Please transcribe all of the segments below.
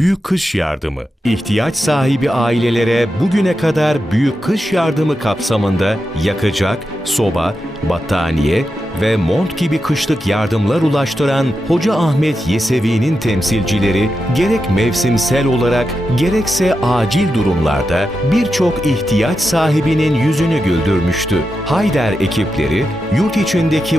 Büyük Kış Yardımı. İhtiyaç sahibi ailelere bugüne kadar Büyük Kış Yardımı kapsamında yakacak, soba, battaniye ve mont gibi kışlık yardımlar ulaştıran Hoca Ahmet Yesevi'nin temsilcileri gerek mevsimsel olarak gerekse acil durumlarda birçok ihtiyaç sahibinin yüzünü güldürmüştü. Hayder ekipleri yurt içindeki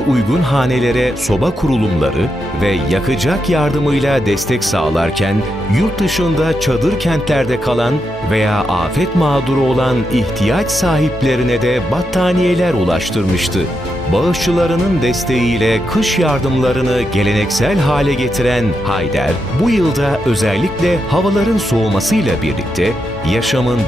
uygun hanelere soba kurulumları ve yakacak yardımıyla destek sağlarken yurt dışında çadır kentlerde kalan veya afet mağduru olan ihtiyaç sahiplerine de battaniyeler ulaştırmıştı. Bağışçılarının desteğiyle kış yardımlarını geleneksel hale getiren Hayder, bu yılda özellikle havaların soğumasıyla birlikte yaşamın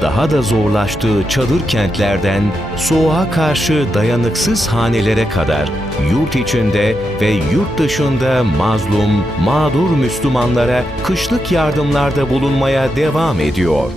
daha da zorlaştığı çadır kentlerden soğuğa karşı dayanıksız hanelere kadar yurt içinde ve yurt dışında mazlum, mağdur Müslümanlara kışlık yardımlarda bulunmaya devam ediyor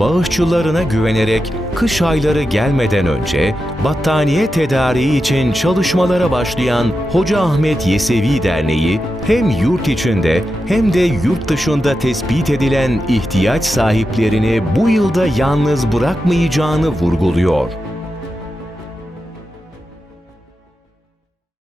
bağışçılarına güvenerek kış ayları gelmeden önce battaniye tedariği için çalışmalara başlayan Hoca Ahmet Yesevi Derneği hem yurt içinde hem de yurt dışında tespit edilen ihtiyaç sahiplerini bu yılda yalnız bırakmayacağını vurguluyor.